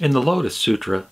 In the Lotus Sutra,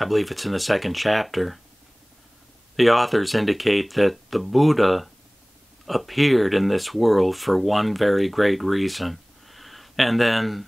I believe it's in the second chapter, the authors indicate that the Buddha appeared in this world for one very great reason. And then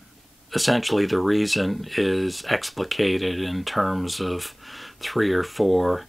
essentially the reason is explicated in terms of three or four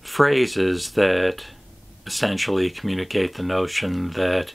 phrases that essentially communicate the notion that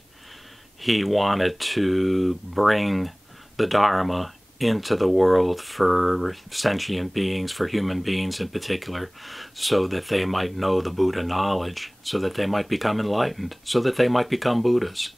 he wanted to bring the Dharma into the world for sentient beings, for human beings in particular, so that they might know the Buddha knowledge, so that they might become enlightened, so that they might become Buddhas.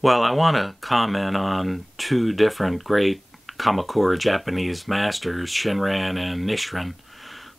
Well, I want to comment on two different great Kamakura Japanese masters, Shinran and Nichiren,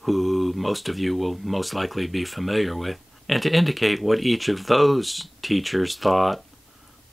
who most of you will most likely be familiar with, and to indicate what each of those teachers thought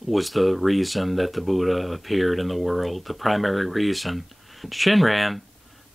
was the reason that the Buddha appeared in the world, the primary reason. Shinran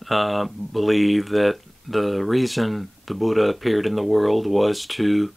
uh, believed that the reason the Buddha appeared in the world was to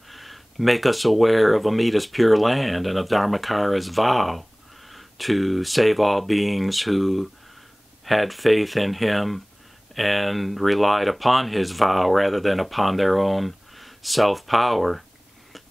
make us aware of Amida's pure land and of Dharmakara's vow to save all beings who had faith in him and relied upon his vow rather than upon their own self power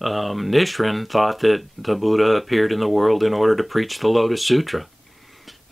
um, Nichiren thought that the Buddha appeared in the world in order to preach the Lotus Sutra.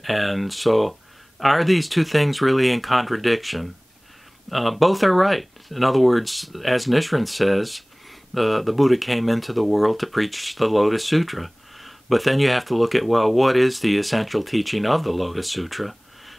And so, are these two things really in contradiction? Uh, both are right. In other words, as Nichiren says, the, the Buddha came into the world to preach the Lotus Sutra. But then you have to look at, well, what is the essential teaching of the Lotus Sutra?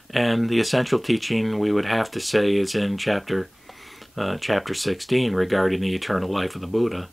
And the essential teaching we would have to say is in chapter, uh, chapter 16 regarding the eternal life of the Buddha.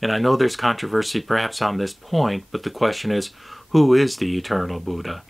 And I know there's controversy perhaps on this point, but the question is who is the eternal Buddha?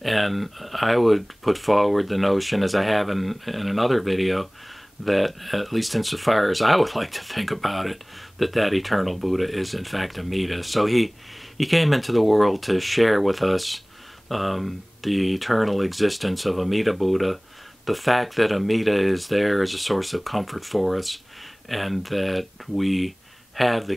And I would put forward the notion, as I have in, in another video, that at least insofar as I would like to think about it, that that eternal Buddha is in fact Amida. So he, he came into the world to share with us um, the eternal existence of Amida Buddha, the fact that Amida is there as a source of comfort for us, and that we have the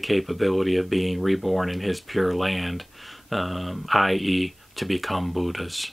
capability of being reborn in his pure land, um, i.e., to become Buddhas.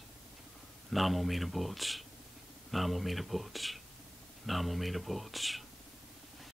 Namu Amida Butsu. Namu Amida Butsu. Namu Amida Butsu.